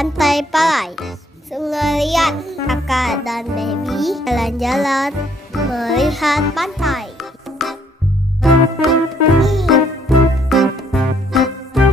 Pantai Palai. Melihat kakak dan baby jalan-jalan melihat pantai.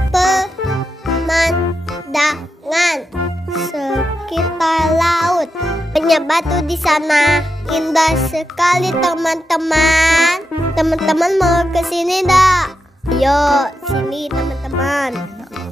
Pemandangan sekitar laut. Banyak batu di sana. Indah sekali teman-teman. Teman-teman mau ke sini dah? Yuk, sini teman-teman.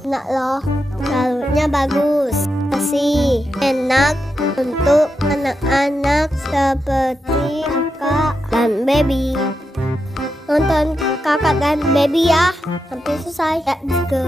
Enak loh. Lautnya bagus. Masih enak untuk anak-anak seperti kak dan baby. Nonton kakak dan baby ya. Sampai selesai. Let's go.